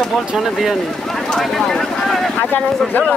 तो बॉल छूने दिया नहीं। आजा नहीं चलो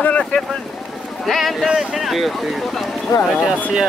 बेटे आसिया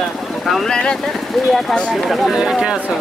बेटे आसो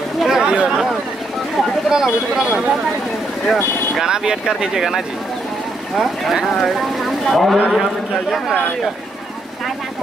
गाना भी ऐड कर दीजिए गाना जी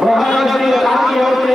रोहन श्री राम की ओर से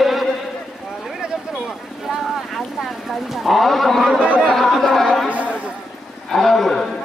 और कमांड का चुका है और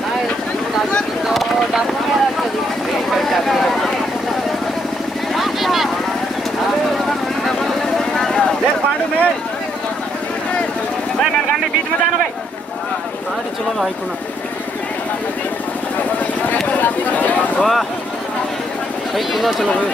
देख पांडू में। भाई मेरे बीच में जाना भाई गाड़ी चलो भाई। को ना वाह भाई कुना चलो भाई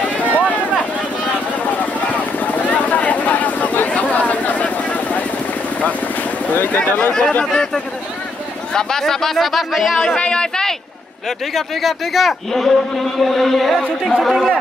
शाबाश शाबाश शाबाश भैया ऐसा ही ऐसा ही। ले ठीक है ठीक है ठीक है है शूटिंग शूटिंग ले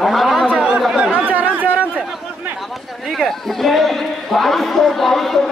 आराम से आराम से आराम से ठीक है है किसी को हो तो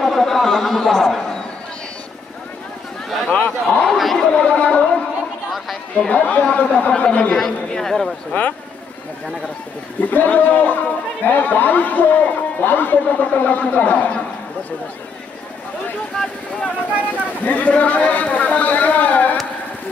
हाँ इसमें जो है बाईस सौ बाईस सौ का सट्टा लग चुका है जिस तरह से सट्टा लग रहा है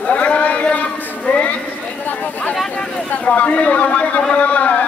लग रहा है कि हम काफ़ी रोमांचक होने वाला है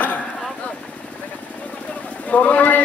दोनों ही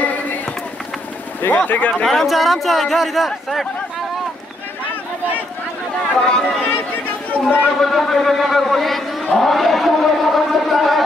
ठीक है ठीक है आराम से आराम से इधर इधर। साइड सुंदर बच्चों के लिए अगर कोई और अच्छा लड़का बन सकता है।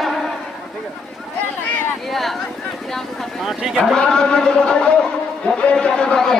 हाँ ठीक है हनुमान मंदिर को बताइए जब ये क्या करता है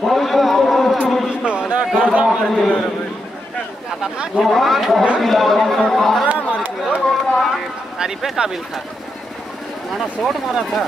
कोई कोई जोरदार करिए जो हाथ बहुत ही लाभदायक था तारीफे काबिल था माना शॉट मारा था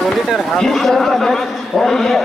दो लीटर हाथ जिस तरह का मैच हो रही है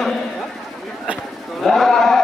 लग रहा है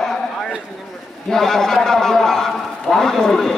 कि आप का पूरा बारिश हो रही है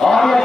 और ये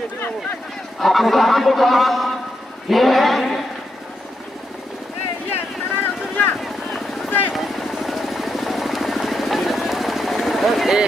अपने साथी को पास ये है।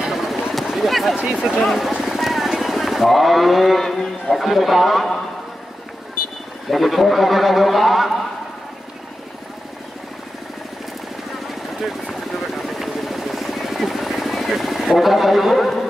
अच्छी से और ये अच्छी बता लेकिन छोड़ करने होगा होगा सही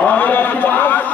हो और ये अच्छी बात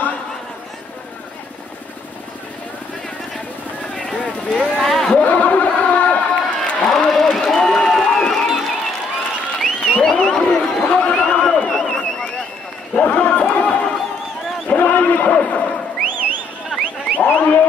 और ये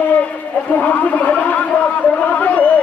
ऐतिहासिक मैदान को आप दौड़ाते हुए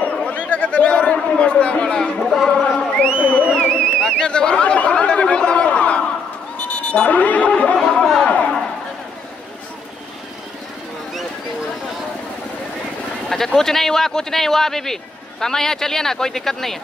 अच्छा कुछ नहीं हुआ कुछ नहीं हुआ अभी भी। समय है चलिए ना कोई दिक्कत नहीं है।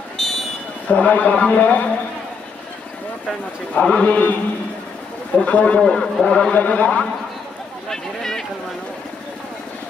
समय काफ़ी है। अभी भी इसको लगेगा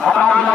आराम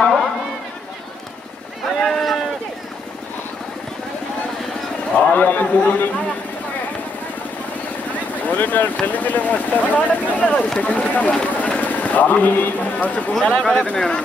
और ये ठेली मस्त हैं।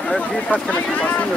अरे ठीक ठाक चले पासिंग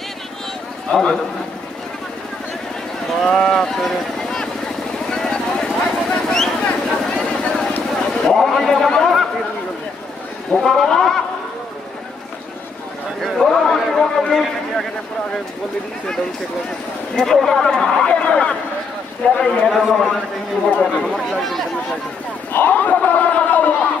और ये अपनी बात हेलो बाप रे और नहीं देखा मुकाबला दोनों टीमों के बीच जिसको कहते हैं हाके में चल रही है दोनों टीमों के बीच और मुकाबला करता हुआ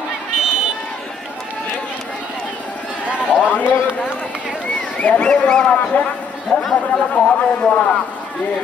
और ये कैसे द्वारा छह छह संचालक महोदय द्वारा ये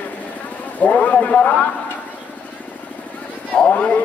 गोल का इशारा और ये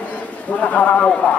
सुनहरा मौका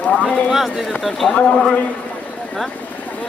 काफी अनुभवी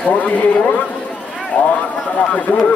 भी बहुत ही रोज और दूर।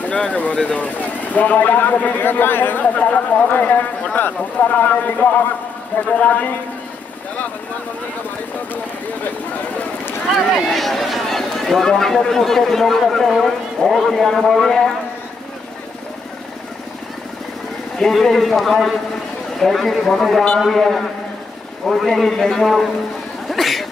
में जो खेल संचालक महोदय हैं? उनका नाम है विकास चंद्रा जी। जो डॉक्टर उसके बिलोंग करते हैं बहुत ही अनुभवी है। जैसे ही समय कैसी होने जा रही है वैसे ही मेन्यू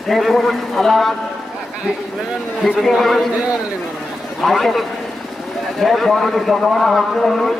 से कुछ अलग दिखती हुई हाईटेक खेल होने की संभावना होती हुई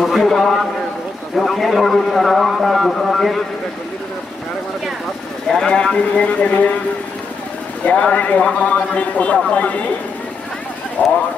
उसके बाद जो खेल होगी राउंड का दूसरा खेल यानी आपकी खेल के लिए क्या रहेंगे हनुमान मंदिर कोटा पाई और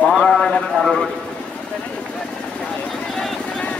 बारह रन आरोही उन दोनों मिस्टेक है टीमों को निर्देशन का निवेदन है कि आप अपना करियर को प्रयास में रहेंगे मैं बोले सर मैं टारगेट को सर एडली मैं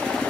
रोही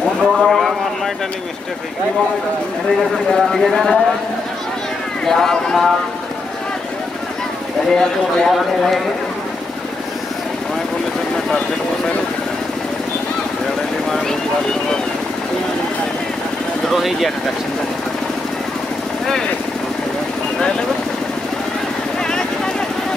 जी का चिंता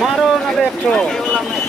मारो ना देखो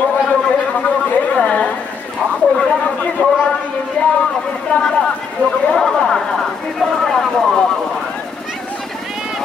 ज़बरदस्त जो हमारी टीमों के होते नहीं तो तो होता तो होता जो खेल हम लोग देख रहे हैं हमको ऐसा प्रतीत हो रहा है कि इंडिया और पाकिस्तान का जो खेल होता है ना उसी तरह से हमको अनुभव हो रहा है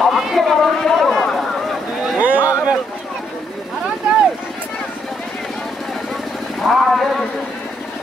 अब इसके में क्या हो रहा है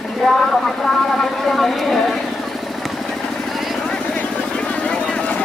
इंडिया और पाकिस्तान का खेल तो नहीं है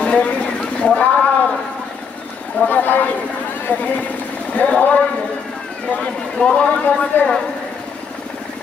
लेकिन पोलार और मोटरसाइकिल के बीच खेल हो रही है लेकिन दोनों ही बचते हैं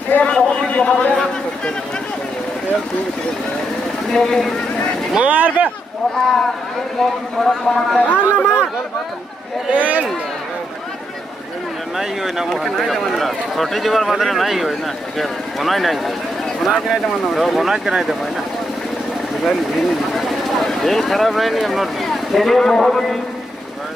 खेल बहुत ही ज़बरदस्त लेकिन मार बे पोलार एक बहुत ही सड़क बनाकर नहीं हुई ना वो छोटी जीवन मात्र नहीं हुई ना होना ही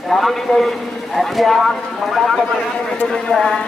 नहीं होना के नहीं तो होना के का के देखने के मिल रहा है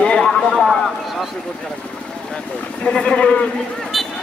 ये का श्री श्री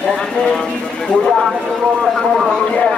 लक्ष्मी पूजा को संभव होती है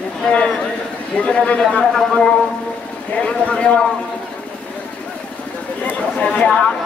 इसमें जितने भी जनता संघों खेल कर्मियों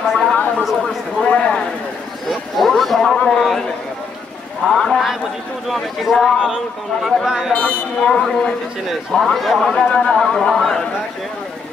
मैदान हुए हैं उस समूह में आपने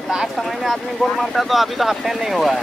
लास्ट समय में आदमी गोल मारता तो अभी तो हाफ़ टाइम नहीं हुआ है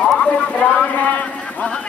खिलाड़ी हैं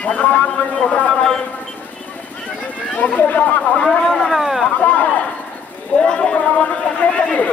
भगवान में छोटा भाई उनके साथ अच्छा है वो तो बराबर करने के लिए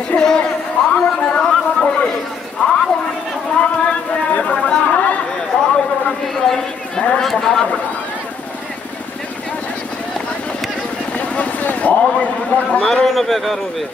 इसलिए आप लोग मैदान में खोलिए आपको में बनना है एक कमेटी की मेहनत करना पड़ेगा और मारो न बेकार हो बे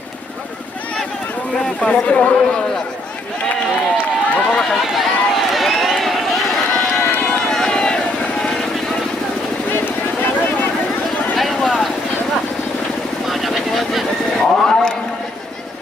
और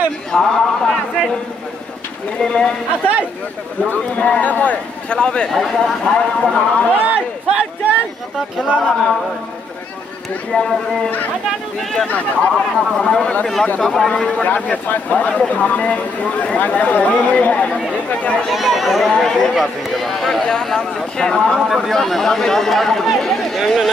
आप आपका ये में ड्यूटी में खिलावे फाइट चल पता खिलाना है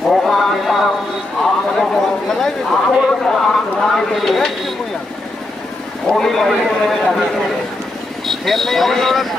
मौका देता हूँ आप लोगों को आपको सुनाने के लिए वो भी बड़ी सभी से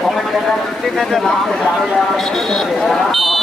कमेंटेटर नाम से जाने जाते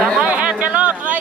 समय है चलो ट्राई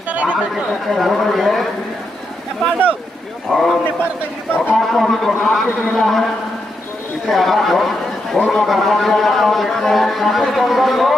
इसे आधा बहुत बहुत करना दिया जाता है देखते हैं। काफ़ी कमज़ोर लोग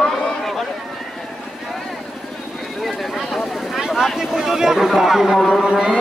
काफ़ी मौजूद नहीं।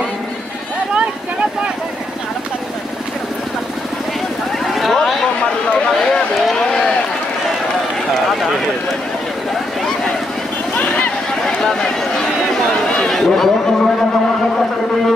ये दो कमरे का समर्थन करते हुए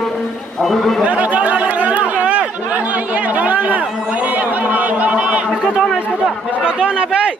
अभी भी इसको दो ना इसको दो इसको दो ना भाई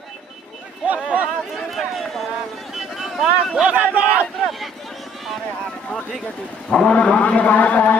का है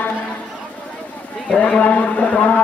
एक लाइन से थोड़ा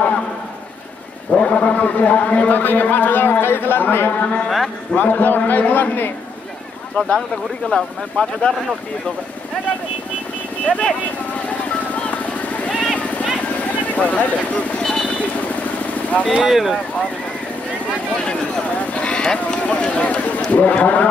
दो कदम पीछे हटने पाँच हज़ार तो डांग तो तीन ये खड़ा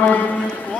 में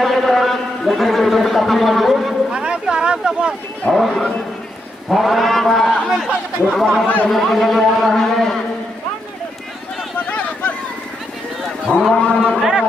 लोगों का चाहिए तो लेकिन जो काफ़ी मज़बूत आराम से आराम से बोल और हर का एक बार करने के लिए आ रहे हैं हमारे अरे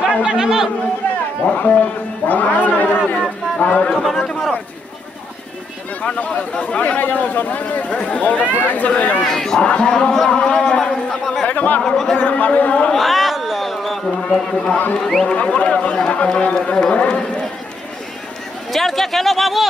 चढ़ के खेलो बाबू।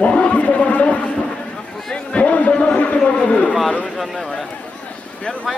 बहुत ही ज़बरदस्त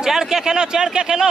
चढ़ के खेलो, चढ़ के खेलो।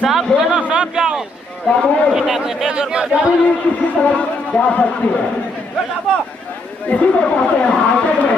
सब खेलो सब जाओ। जा सकती है इसी को कहते हैं हार्टेड में।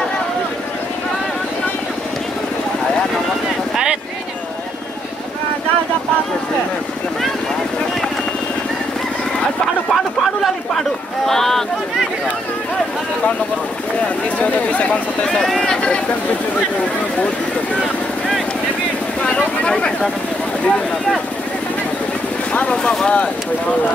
పాడు పాడు పాడు లాలి పాడు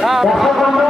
हाँ, दर्शक बंधु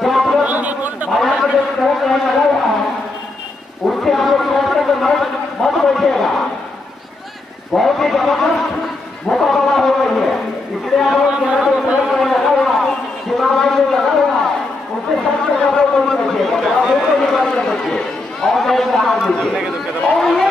जो आप लोग माया में जो ट्रैक लाइन लगा हुआ है उससे आप लोग ट्रैक पे मत मत बैठिएगा बहुत ही ज़बरदस्त मुकाबला हो रही है इसलिए आप लोग यहाँ पे ट्रैक लाइन लगा हुआ है चुनाव आयोग जो लगा हुआ है उससे सबसे ज़्यादा लोग बैठिएगा आप लोग को निकाल कर बचिए और मैं कहा दीजिए और ये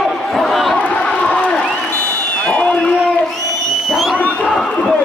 और ये ज़बरदस्त गोल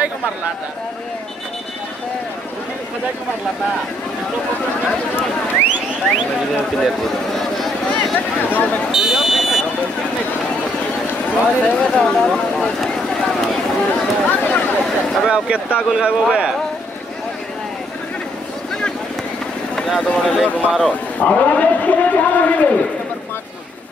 खदाई को मार लाता खदाई को अबे अब कितना गोल खाए वो बे यहाँ तो बड़े लेको मारो।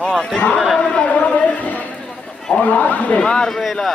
हाँ ठीक है। मार बेला।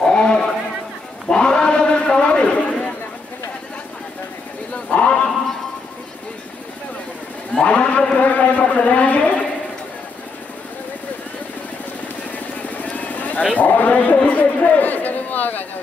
और महाराज कवाड़ी आप मालूम ट्रैक पर चले आएँगे और वैसे ही देखते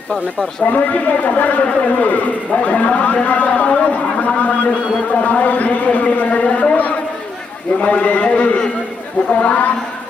कमेटी का कदर करते हुए मैं धन्यवाद देना चाहता हूँ हनुमान मंदिर सुरक्षा भाई जी के मैनेजर को कि मैं जैसे ही पुकारा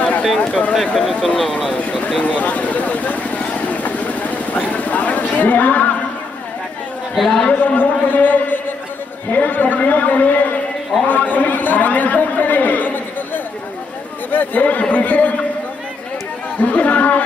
कटिंग करते करने चलना वाला है कटिंग और जी खिलाड़ी बंधुओं के लिए खेल कर्मियों के लिए और टीम फाइनेंसर के लिए एक विशेष सूचना है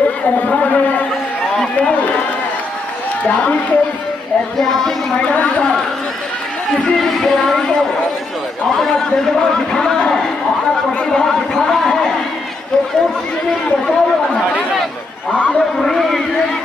एक ऑफ़र है कल जावी के ऐतिहासिक मैदान पर किसी भी खिलाड़ी को अपना जज्बा दिखाना है अपना प्रतिभा दिखाना है तो उस आप लोग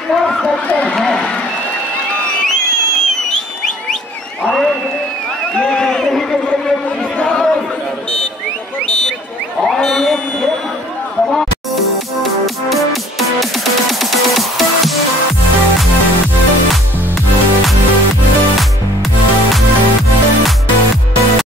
कर सकते हैं। अरे, ये कहते ही तो कहते